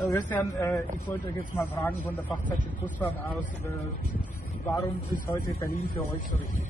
Herr Christian, äh, ich wollte euch jetzt mal fragen von der Fachzeitschrift Busfahrt aus, äh, warum ist heute Berlin für euch so wichtig?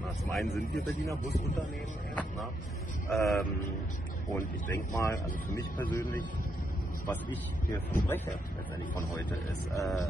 Na, zum einen sind wir Berliner Busunternehmen. Ähm, und ich denke mal, also für mich persönlich, was ich hier verspreche letztendlich von heute, ist äh,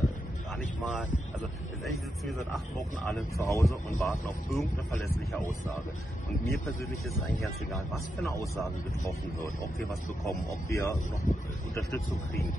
gar nicht mal, also letztendlich sitzen wir seit acht Wochen alle zu Hause und warten auf irgendeine verlässliche Aussage. Und mir persönlich ist es eigentlich ganz egal, was für eine Aussage getroffen wird, ob wir was bekommen, ob wir noch Unterstützung kriegen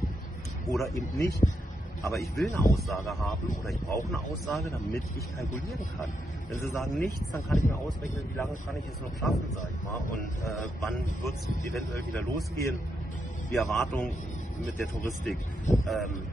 oder eben nicht. Aber ich will eine Aussage haben oder ich brauche eine Aussage, damit ich kalkulieren kann. Wenn Sie sagen nichts, dann kann ich mir ausrechnen, wie lange kann ich es noch schaffen, sag ich mal. Und äh, wann wird es eventuell wieder losgehen. Die Erwartung mit der Touristik. Ähm,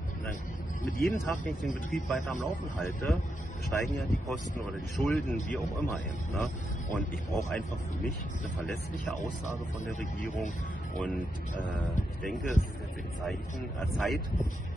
mit jedem Tag, den ich den Betrieb weiter am Laufen halte, steigen ja die Kosten oder die Schulden, wie auch immer eben. Ne? Und ich brauche einfach für mich eine verlässliche Aussage von der Regierung. Und äh, ich denke, es ist jetzt ein Zeichen, äh, Zeit,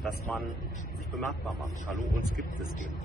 dass man sich bemerkbar macht. Hallo, uns gibt es eben.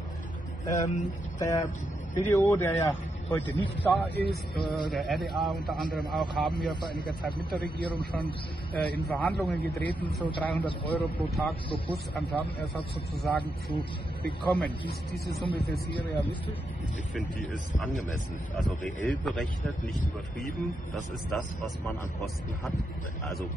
Ähm, der BDO, der ja heute nicht da ist, äh, der RDA unter anderem auch, haben wir vor einiger Zeit mit der Regierung schon äh, in Verhandlungen getreten, so 300 Euro pro Tag pro Bus an Schadenersatz sozusagen zu bekommen. Ist diese Summe für Sie realistisch? Ich finde, die ist angemessen. Also reell berechnet, nicht übertrieben. Das ist das, was man an Kosten hat. Also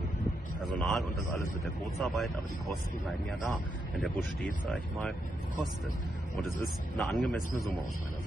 Personal und das alles mit der Kurzarbeit, aber die Kosten bleiben ja da. Wenn der Bus steht, sage ich mal, kostet. Und es ist eine angemessene Summe aus meiner Sicht.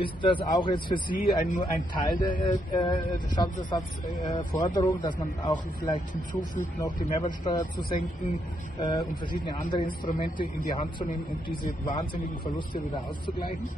Ist das auch jetzt für Sie ein, nur ein Teil der äh, Schadensersatzforderung, äh, dass man auch vielleicht hinzufügt, noch die Mehrwertsteuer zu senken äh, und verschiedene andere Instrumente in die Hand zu nehmen, um diese wahnsinnigen Verluste wieder auszugleichen?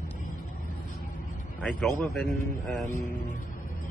Ich glaube, wenn ähm,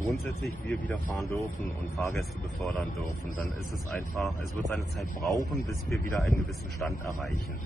grundsätzlich wir wieder fahren dürfen und Fahrgäste befördern dürfen, dann ist es einfach, es wird seine Zeit brauchen, bis wir wieder einen gewissen Stand erreichen.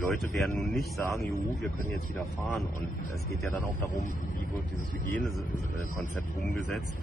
Leute werden nun nicht sagen, juhu, wir können jetzt wieder fahren. Und es geht ja dann auch darum, wie wird dieses Hygienekonzept umgesetzt,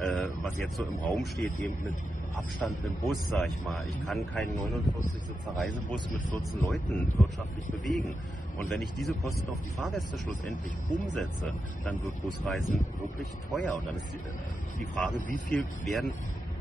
äh, was jetzt so im Raum steht, eben mit Abstand im Bus, sag ich mal. Ich kann keinen 49-Sitzer Reisebus mit 14 Leuten wirtschaftlich bewegen. Und wenn ich diese Kosten auf die Fahrgäste schlussendlich umsetze, dann wird Busreisen wirklich teuer. Und dann ist die, äh, Frage, wie viel werden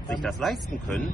sich das leisten können.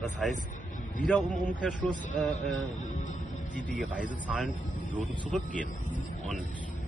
Das heißt, wieder um Umkehrschluss, äh, äh die, die Reisezahlen würden zurückgehen. Und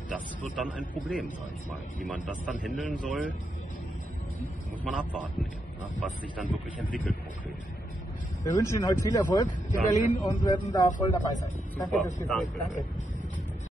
das wird dann ein Problem, sag ich mal. Wie man das dann handeln soll, muss man abwarten, was sich dann wirklich entwickelt konkret. Wir wünschen Ihnen heute viel Erfolg in Danke. Berlin und werden da voll dabei sein. Super. Danke fürs Gespräch. Danke. Danke.